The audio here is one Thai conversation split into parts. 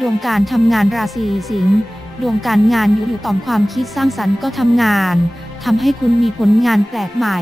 ดวงการทำงานราศีสิงห์ดวงการงานอยู่อยู่ต่อมความคิดสร้างสรรค์ก็ทำงานทำให้คุณมีผลงานแปลกใหม่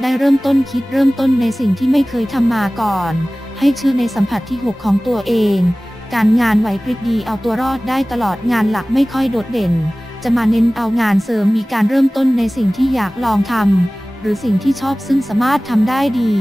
ได้เริ่มต้นคิดเริ่มต้นในสิ่งที่ไม่เคยทำมาก่อน ให้เชื่อในสัมผัสที่6ของตัวเอง การงานไหวพริบดีเอาตัวรอดได้ตลอดงานหลักไม่ค่อยโดดเด่น จะมาเน้นเอางานเสริมมีการเริ่มต้นในสิ่งที่อยากลองทำหรือสิ่งที่ชอบซึ่งสามารถทำได้ดี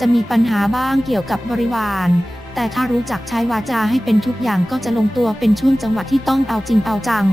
จะมีปัญหาบ้างเกี่ยวกับบริวาร แต่ถ้ารู้จักใช้วาจาให้เป็นทุกอย่างก็จะลงตัวเป็นช่วงจังหวะที่ต้องเอาจริงเอาจัง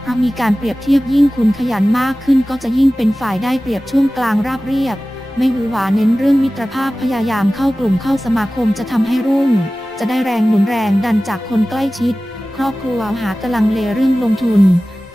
เพราะมีการเปรียบเทียบยิ่งคุณขยันมากขึ้นก็จะยิ่งเป็นฝ่ายได้เปรียบช่วงกลางราบเรียบ ไม่หวือหวาเน้นเรื่องมิตรภาพพยายามเข้ากลุ่มเข้าสมาคมจะทำให้รุ่ง จะได้แรงหนุนแรงดันจากคนใกล้ชิด ครอบครัวหากำลังเลเรื่องลงทุน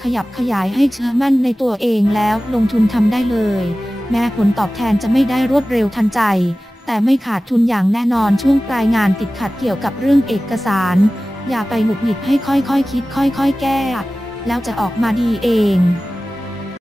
ขยับขยายให้เชื่อมั่นในตัวเองแล้วลงทุนทำได้เลย แม้ผลตอบแทนจะไม่ได้รวดเร็วทันใจ แต่ไม่ขาดทุนอย่างแน่นอนช่วงปลายงานติดขัดเกี่ยวกับเรื่องเอกสาร อย่าไปหงุดหงิดให้ค่อยๆคคิดค่อยๆ แก้ แล้วจะออกมาดีเอง